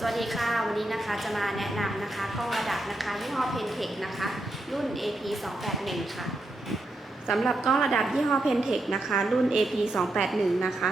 สวัสดีค่ะ วันนี้นะคะจะมาแนะนำนะคะกล้องระดับนะคะยี่ห้อ Pentec นะคะ รุ่น AP 281ค่ะสำหรับกล้องระดับยี่ห้อ Pentec นะคะ รุ่น AP 281นะคะ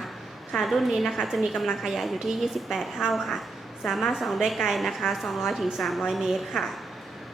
ค่ะรุ่นนี้นะคะจะมีกำลังขยายอยู่ที่ 28 เท่าค่ะ สามารถส่องได้ไกลนะคะ 200ถึง300 เมตรค่ะ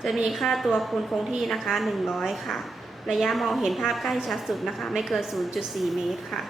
จะมีค่าตัวคูณคงที่นะคะ 100 ค่ะ ระยะมองเห็นภาพใกล้ชัดสุดนะคะ ไม่เกิน 0.4 เมตรค่ะ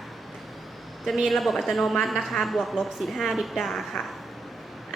จะมีระบบอัตโนมัตินะคะ บวกลบ15ลิปดาค่ะ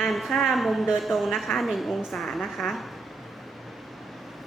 อ่านค่ามุมโดยตรงนะคะ 1 องศานะคะ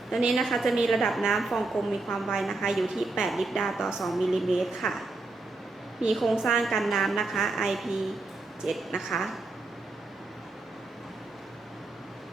ตัวนี้นะคะจะมีระดับน้ำฟองกลมมีความไวนะคะ อยู่ที่ 8 ลิตรดาต่อ 2 มิลลิเมตรค่ะ มีโครงสร้างกันน้ำนะคะ IP7 นะคะ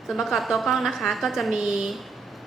ส่วนประกอบตัวกล้องนะคะก็จะมี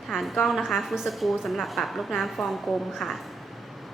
ฐานกล้องนะคะฟุสกูสำหรับปรับลูกน้ำฟองกลมค่ะ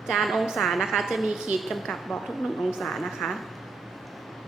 จานองศานะคะจะมีขีดกำกับบอกทุกหนึ่งองศานะคะ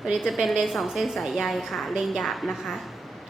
ตัวนี้จะเป็นเลนส์สองเส้นสายใยค่ะ เลนส์หยาบนะคะ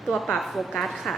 ตัวปรับโฟกัสค่ะ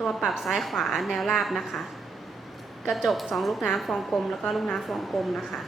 ตัวปรับซ้ายขวาแนวราบนะคะ กระจกสองลูกน้ำฟองกลม แล้วก็ลูกน้ำฟองกลมนะคะ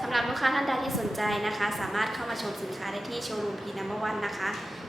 สำหรับลูกค้าท่านใดที่สนใจนะคะ สามารถเข้ามาชมสินค้าได้ที่โชว์รูมพีนัมเบอร์วันนะคะ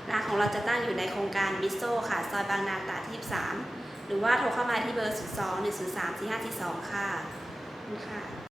ร้านของเราจะตั้งอยู่ในโครงการบิโซค่ะ ซอยบางนาตราที่3หรือว่าโทรเข้ามาที่เบอร์ 02 103 4542 ค่ะขอบคุณค่ะ